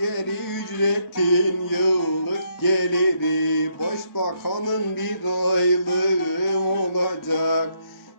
Askeri ücretin yıllık geliri. Başbakanın bir aylığı olacak.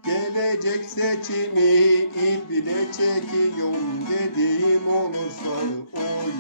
Gelecek seçimi iple çekiyorum Dediğim olursa oy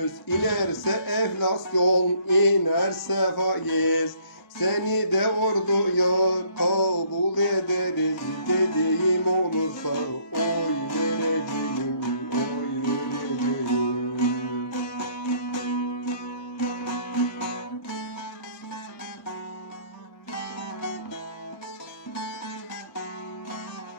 Atatürk'üyüz İnerse enflasyon, inerse faiz. Seni de orduya kabul ederiz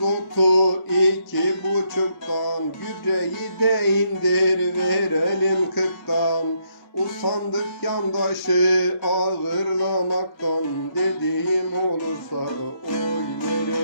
Mazotu iki buçuktan. Gübreyi de indir verelim kırktan. Usandık yandaşı ağırlamaktan. Dediğim olursa oy vereceğim,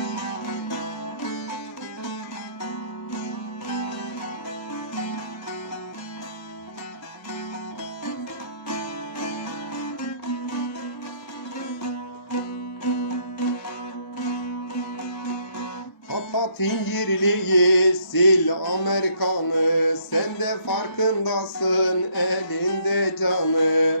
Kapat incirliği sil Amerikanı. Sen de farkındasın elinde canı.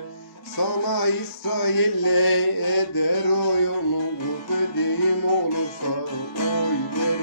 Sana İsrail'le eder oyunu. Dediğim olursa oy vereceğim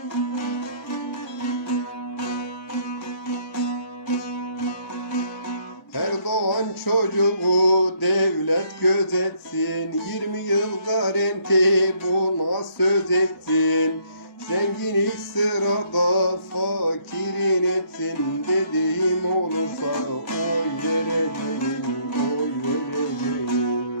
çocuğu devlet gözetsin 20 yıl garanti buna söz etsin. Zengin ilk sırada fakirin etsin. Dediğim olursa oy vereceğim, oy vereceğim.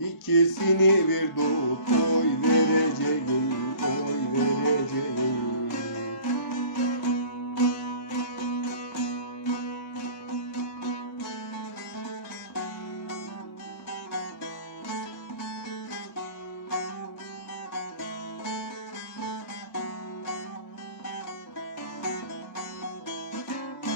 İkisini bir tut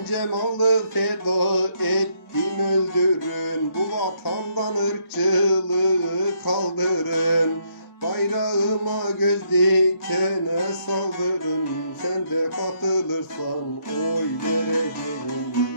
Ben Cemal'ı feda ettim öldürün. Bu vatandan ırkçılığı kaldırın. Bayrağıma göz dikene saldırın. Sen de katılırsan oy vereceğim